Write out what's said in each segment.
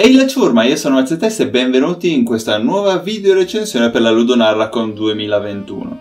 Ehi la ciurma, io sono Mazzetes e benvenuti in questa nuova video recensione per la Ludonarracon 2021.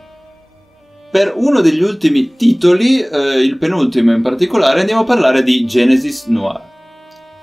Per uno degli ultimi titoli, eh, il penultimo in particolare, andiamo a parlare di Genesis Noir.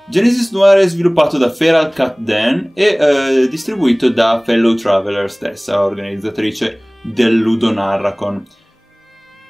Genesis Noir è sviluppato da Feral Cat Dan e eh, distribuito da Fellow Traveler stessa, organizzatrice del Ludonarracon.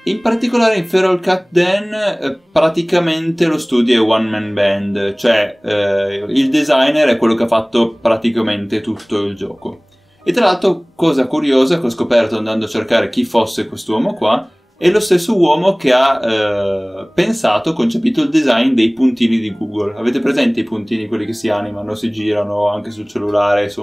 In particolare in Feral Cat Dan eh, praticamente lo studio è one man band, cioè eh, il designer è quello che ha fatto praticamente tutto il gioco. E tra l'altro, cosa curiosa che ho scoperto andando a cercare chi fosse quest'uomo qua, è lo stesso uomo che ha eh, pensato, concepito il design dei puntini di Google. Avete presente i puntini, quelli che si animano, si girano anche sul cellulare, su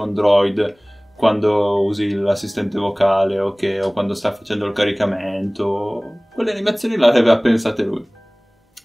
Android? Quando usi l'assistente vocale o, che, o quando sta facendo il caricamento. Quelle animazioni là le aveva pensate lui.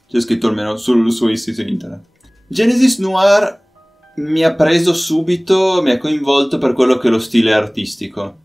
C'è scritto almeno sul suo sito internet. Genesis Noir mi ha preso subito, mi ha coinvolto per quello che è lo stile artistico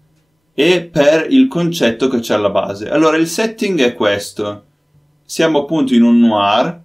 e per il concetto che c'è alla base. Allora, il setting è questo. Siamo appunto in un noir.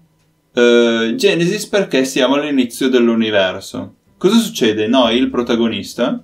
Uh, Genesis perché siamo all'inizio dell'universo. Cosa succede? Noi, il protagonista,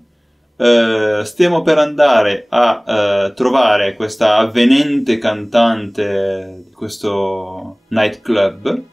Uh, stiamo per andare a uh, trovare questa avvenente cantante di questo nightclub.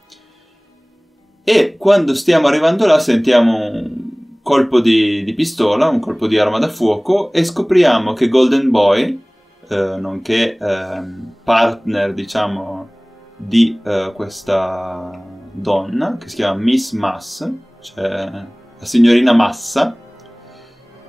E quando stiamo arrivando là sentiamo un colpo di, di pistola, un colpo di arma da fuoco e scopriamo che Golden Boy, uh, nonché ehm, partner diciamo di questa donna che si chiama Miss Mass, cioè la signorina Massa,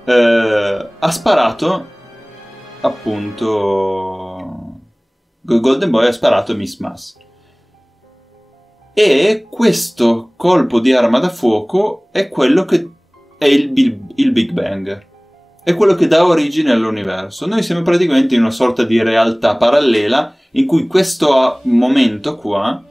eh, ha sparato appunto Golden Boy ha sparato Miss Mass. E questo colpo di arma da fuoco è quello che è il, il Big Bang. È quello che dà origine all'universo. Noi siamo praticamente in una sorta di realtà parallela in cui questo momento qua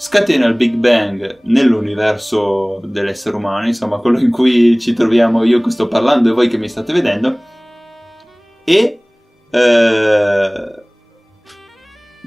scatena il Big Bang nell'universo dell'essere umano, insomma quello in cui ci troviamo io che sto parlando e voi che mi state vedendo, e eh,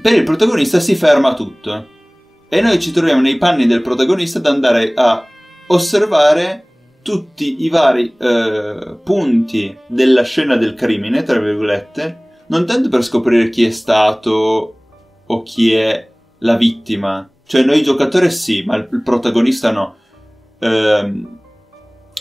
per il protagonista si ferma tutto. E noi ci troviamo nei panni del protagonista ad andare a osservare tutti i vari eh, punti della scena del crimine, tra virgolette, non tanto per scoprire chi è stato o chi è la vittima, cioè noi giocatori sì, ma il protagonista no. Ehm,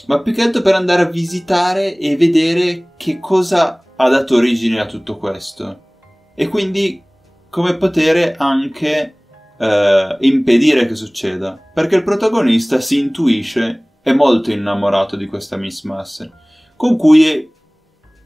ma più che altro per andare a visitare e vedere che cosa ha dato origine a tutto questo. E quindi come poter anche eh, impedire che succeda. Perché il protagonista si intuisce, è molto innamorato di questa Miss Master, con cui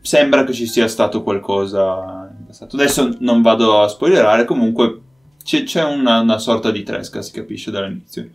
sembra che ci sia stato qualcosa in passato. Adesso non vado a spoilerare, comunque c'è, c'è una, una, sorta di tresca, si capisce dall'inizio.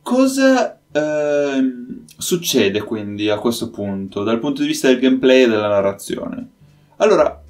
Cosa eh, succede quindi a questo punto, dal punto di vista del gameplay e della narrazione? Allora,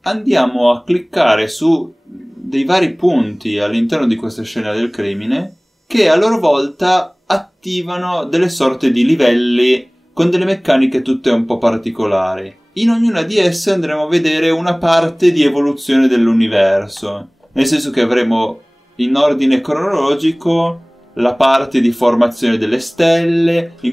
andiamo a cliccare su dei vari punti all'interno di questa scena del crimine che a loro volta attivano delle sorte di livelli con delle meccaniche tutte un po' particolari in ognuna di esse andremo a vedere una parte di evoluzione dell'universo, nel senso che avremo in ordine cronologico la parte di formazione delle stelle, in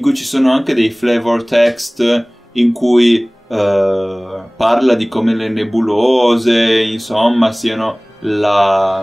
cui ci sono anche dei flavor text in cui uh, parla di come le nebulose, insomma, siano la,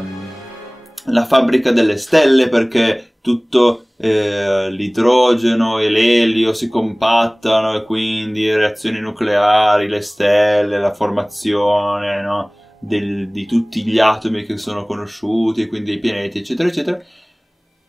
la fabbrica delle stelle perché tutto eh, l'idrogeno e l'elio si compattano e quindi reazioni nucleari, le stelle, la formazione no? Del, di tutti gli atomi che sono conosciuti, quindi i pianeti, eccetera, eccetera,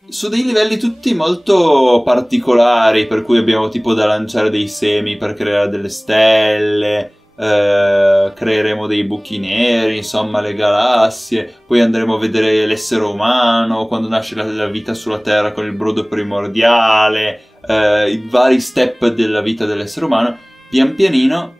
su dei livelli tutti molto particolari, per cui abbiamo tipo da lanciare dei semi per creare delle stelle, eh, creeremo dei buchi neri, insomma le galassie, poi andremo a vedere l'essere umano, quando nasce la, la vita sulla Terra con il brodo primordiale, eh, i vari step della vita dell'essere umano, pian pianino,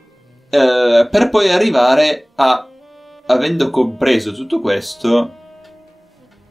eh, per poi arrivare a, avendo compreso tutto questo,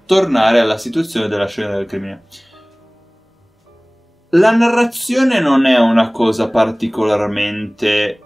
tornare alla situazione della scena del crimine. La narrazione non è una cosa particolarmente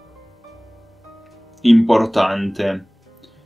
importante.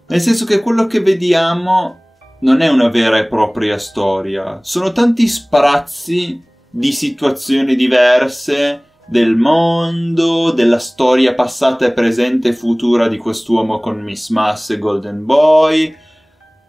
Nel senso che quello che vediamo non è una vera e propria storia, sono tanti sprazzi di situazioni diverse, del mondo, della storia passata, presente e futura di quest'uomo con Miss Mass e Golden Boy.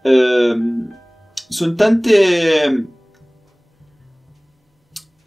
Ehm, sono tante.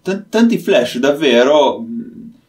T- tanti flash davvero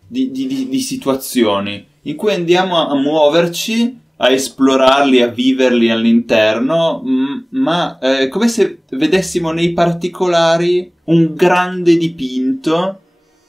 di, di, di, di, situazioni in cui andiamo a, muoverci a esplorarli, a viverli all'interno, ma è eh, come se vedessimo nei particolari un grande dipinto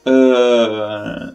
eh,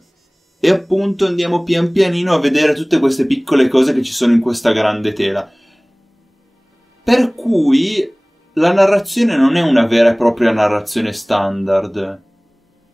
e appunto andiamo pian pianino a vedere tutte queste piccole cose che ci sono in questa grande tela. Per cui la narrazione non è una vera e propria narrazione standard.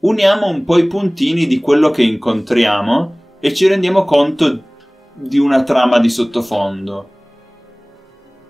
Uniamo un po' i puntini di quello che incontriamo e ci rendiamo conto di una trama di sottofondo.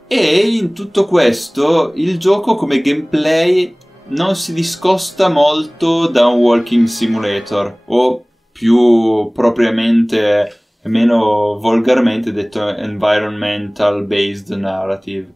E in tutto questo il gioco come gameplay non si discosta molto da un walking simulator o più propriamente e meno volgarmente detto environmental based narrative.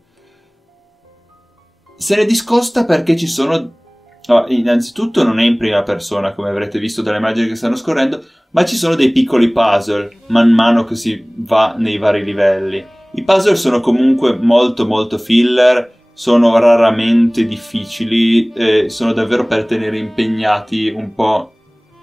Se ne discosta perché ci sono No, innanzitutto non è in prima persona, come avrete visto dalle immagini che stanno scorrendo, ma ci sono dei piccoli puzzle man mano che si va nei vari livelli. I puzzle sono comunque molto molto filler, sono raramente difficili, e sono davvero per tenere impegnati un po'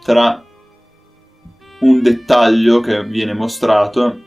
tra un dettaglio che viene mostrato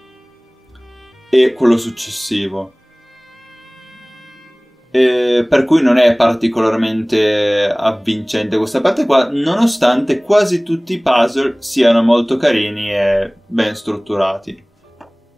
e quello successivo eh, per cui non è particolarmente avvincente questa parte qua, nonostante quasi tutti i puzzle siano molto carini e ben strutturati.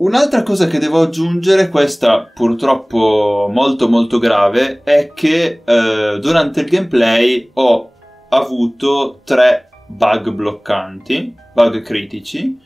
Un'altra cosa che devo aggiungere, questa purtroppo molto molto grave, è che eh, durante il gameplay ho avuto tre bug bloccanti, bug critici,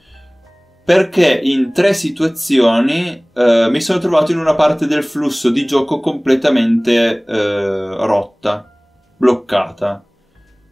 perché in tre situazioni eh, mi sono trovato in una parte del flusso di gioco completamente eh, rotta, bloccata.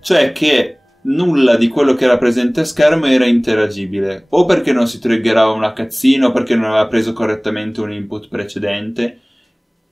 Cioè che nulla di quello che era presente a schermo era interagibile, o perché non si triggerava una cazzina, o perché non aveva preso correttamente un input precedente.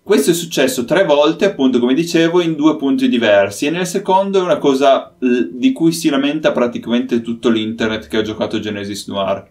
Questo è successo tre volte, appunto, come dicevo, in due punti diversi, e nel secondo è una cosa di cui si lamenta praticamente tutto l'internet che ha giocato Genesis Noir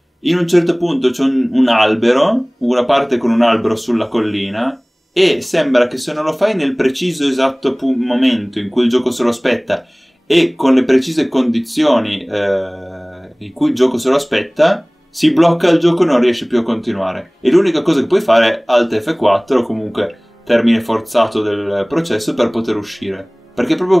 in un certo punto c'è un, un albero, una parte con un albero sulla collina, e sembra che se non lo fai nel preciso esatto pu- momento in cui il gioco se lo aspetta e con le precise condizioni eh, in cui il gioco se lo aspetta, si blocca il gioco e non riesce più a continuare. E l'unica cosa che puoi fare è Alt F4 o comunque termine forzato del processo per poter uscire. Perché è proprio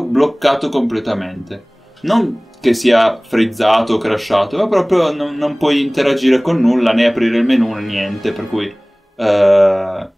bloccato completamente. Non che sia frizzato o crashato, ma proprio non, non, puoi interagire con nulla, né aprire il menu, né niente, per cui uh,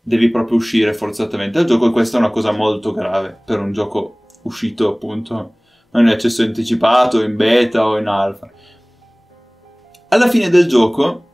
devi proprio uscire forzatamente dal gioco e questa è una cosa molto grave per un gioco uscito appunto non in accesso anticipato, in beta o in alfa. Alla fine del gioco,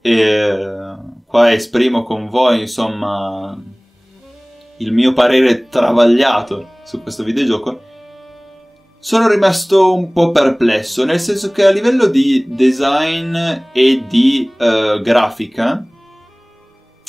e qua esprimo con voi insomma il mio parere travagliato su questo videogioco, sono rimasto un po' perplesso, nel senso che a livello di design e di uh, grafica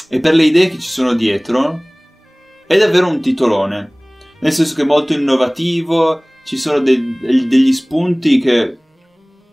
e per le idee che ci sono dietro è davvero un titolone, nel senso che è molto innovativo, ci sono de- degli spunti che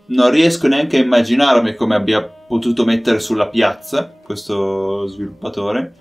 non riesco neanche a immaginarmi come abbia potuto mettere sulla piazza questo sviluppatore.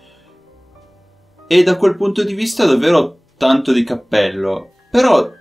E da quel punto di vista davvero tanto di cappello, però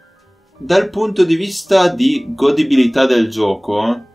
dal punto di vista di godibilità del gioco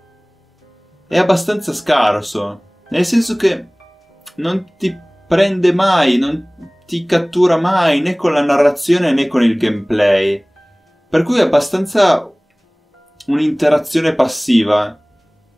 è abbastanza scarso, nel senso che non ti prende mai, non ti cattura mai né con la narrazione né con il gameplay. Per cui è abbastanza un'interazione passiva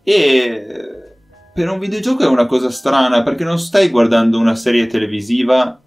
e per un videogioco è una cosa strana perché non stai guardando una serie televisiva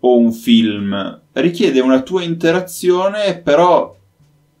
o un film. Richiede una tua interazione, però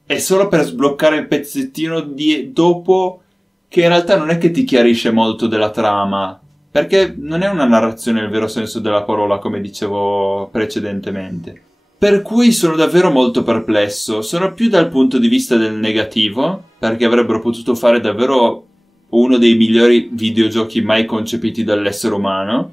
è solo per sbloccare il pezzettino di dopo che in realtà non è che ti chiarisce molto della trama, perché non è una narrazione nel vero senso della parola, come dicevo precedentemente. Per cui sono davvero molto perplesso, sono più dal punto di vista del negativo, perché avrebbero potuto fare davvero uno dei migliori videogiochi mai concepiti dall'essere umano,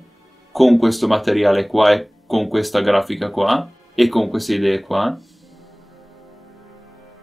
con questo materiale qua e con questa grafica qua e con queste idee qua.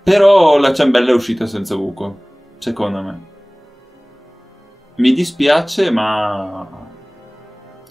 Però la ciambella è uscita senza buco, secondo me. Mi dispiace, ma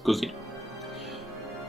così.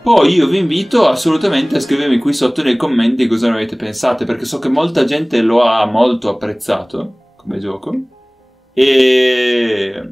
Poi io vi invito assolutamente a scrivermi qui sotto nei commenti cosa ne avete pensate, perché so che molta gente lo ha molto apprezzato come gioco e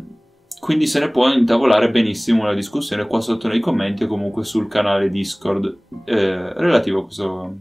quindi se ne può intavolare benissimo una discussione qua sotto nei commenti o comunque sul canale Discord eh, relativo a questo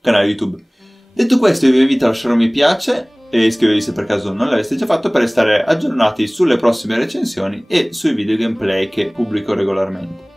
canale YouTube. Detto questo, vi invito a lasciare un mi piace e iscrivervi se per caso non l'aveste già fatto per restare aggiornati sulle prossime recensioni e sui video gameplay che pubblico regolarmente.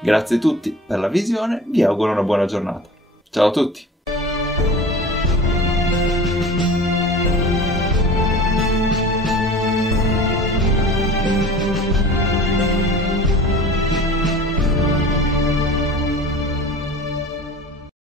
Grazie a tutti per la visione, vi auguro una buona giornata. Ciao a tutti!